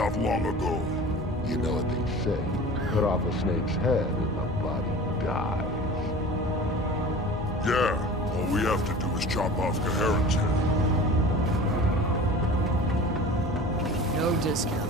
been out long ago. You know what they say. Cut off a snake's head and the body dies. Yeah, all we have to do is chop off Gaheron's head. No discounts.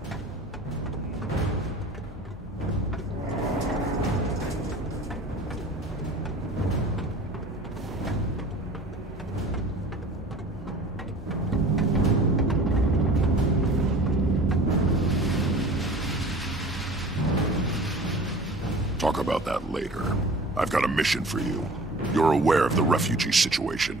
Talk about that later. I've got a mission for you. You're aware of the refugee situation.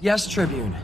Yes, Tribune.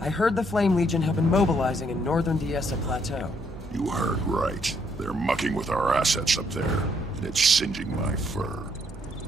I heard the Flame Legion have been mobilizing in northern Diesa Plateau. You heard right. They're mucking with our assets up there, and it's singeing my fur.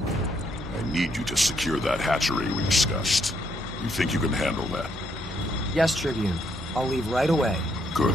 I need you to secure that hatchery we discussed. You think you can handle that? Yes, Tribune. I'll leave right away. Good.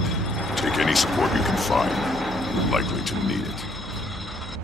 Take any support you can find. You're likely to need it.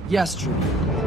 Yes, Tribune.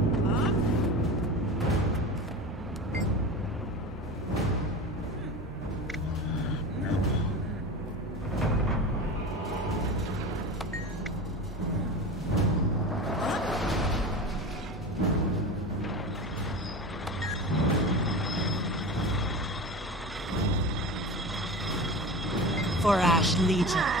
Ash Legion.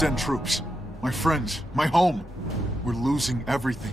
Send troops. My friends, my home. We're losing everything.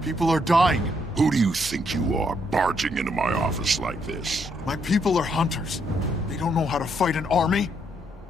People are dying. Who do you think you are, barging into my office like this? My people are hunters. They don't know how to fight an army.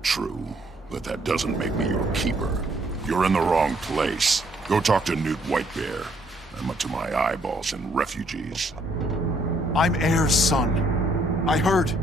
True, but that doesn't make me your keeper. You're in the wrong place. Go talk to Knut Whitebear. I'm up to my eyeballs in refugees. I'm Eir's son. I heard.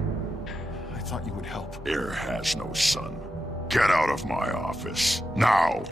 I thought you would help. Air has no son. Get out of my office. Now!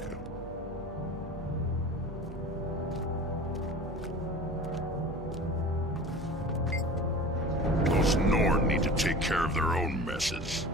Those Norn need to take care of their own messes.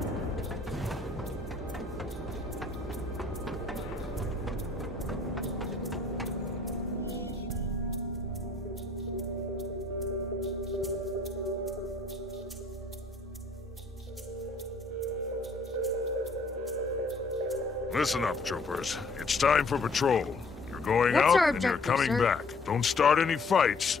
Listen up, troopers. It's time for patrol. You're going What's out and you're coming sir? back. Don't start any fights,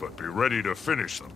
but be ready to finish them.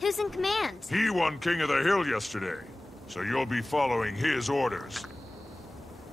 Who's in command? He won King of the Hill yesterday, so you'll be following his orders.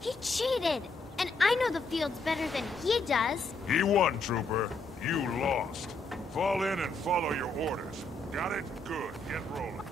He cheated! And I know the fields better than he does. He won, trooper. You lost. Fall in and follow your orders. Got it? Good. Get rolling.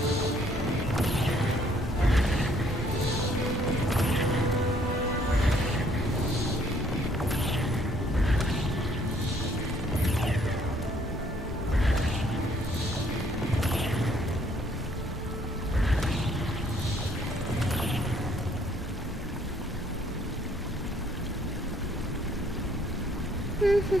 We're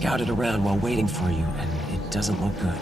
scouted around while waiting for you, and it doesn't look good.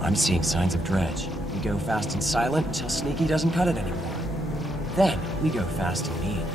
I'm seeing signs of dredge. We go fast and silent until Sneaky doesn't cut it anymore. Then, we go fast and mean.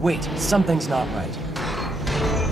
Wait, something's not right.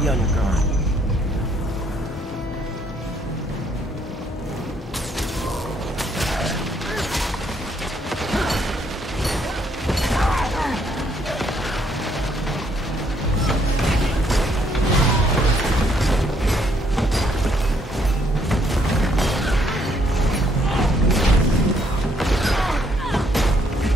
Be on your guard.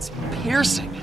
It's piercing.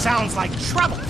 Sounds like trouble.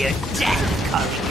Hear death calling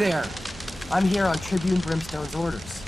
there. I'm here on Tribune Brimstone's orders.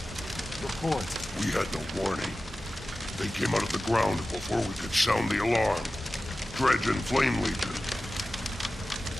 Report. We had no warning. They came out of the ground before we could sound the alarm. Dredge and Flame Legion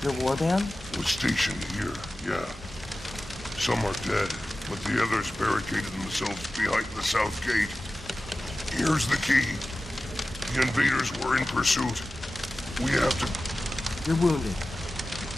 Your warband? was stationed here, yeah. Some are dead, but the others barricaded themselves behind the south gate. Here's the key. The invaders were in pursuit. We have to... You're wounded.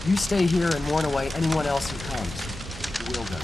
You stay here and warn away anyone else who comes. We'll go.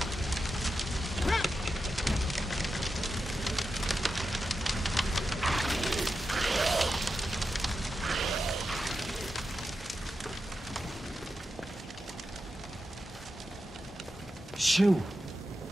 Shoo!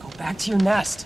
Go back to your nest.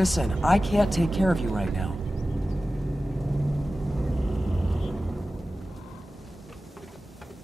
Listen, I can't take care of you right now.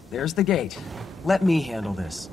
There's the gate. Let me handle this.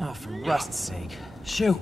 Oh, for rust's sake. Shoo!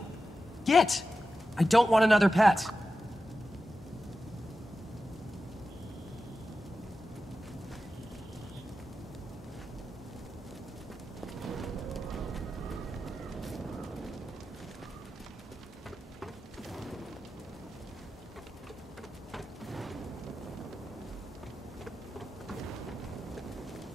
Get! I don't want another pet!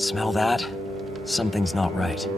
Smell that? Something's not right.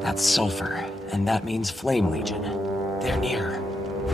That's sulfur, and that means Flame Legion. They're near.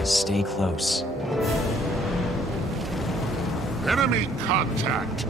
Stay close. Enemy contact!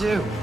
Do.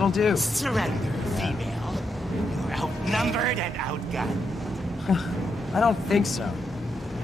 That'll do. Surrender, female. You're outnumbered and outgunned. I don't think so.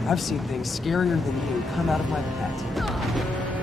I've seen things scarier than you come out of my pet.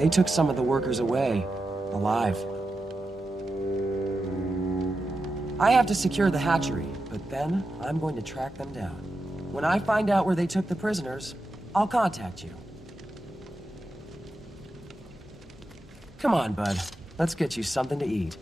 They took some of the workers away, alive. I have to secure the hatchery, but then I'm going to track them down. When I find out where they took the prisoners, I'll contact you. Come on, bud. Let's get you something to eat.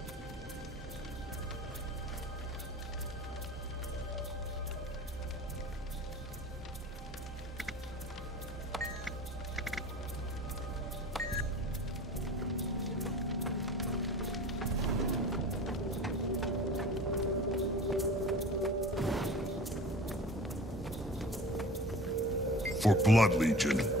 For Blood Legion.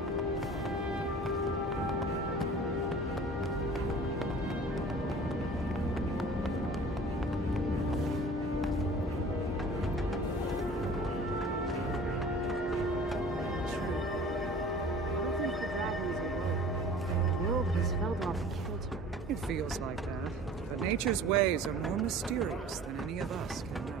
Feels like that. But nature's ways are more mysterious than any of us can know.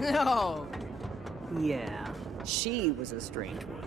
No. Yeah, she was a strange one.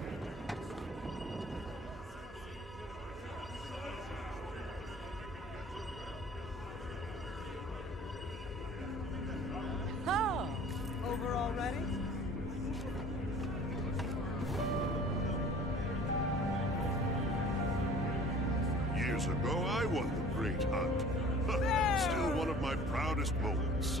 Years ago, I won the Great Hunt. Still one of my proudest moments.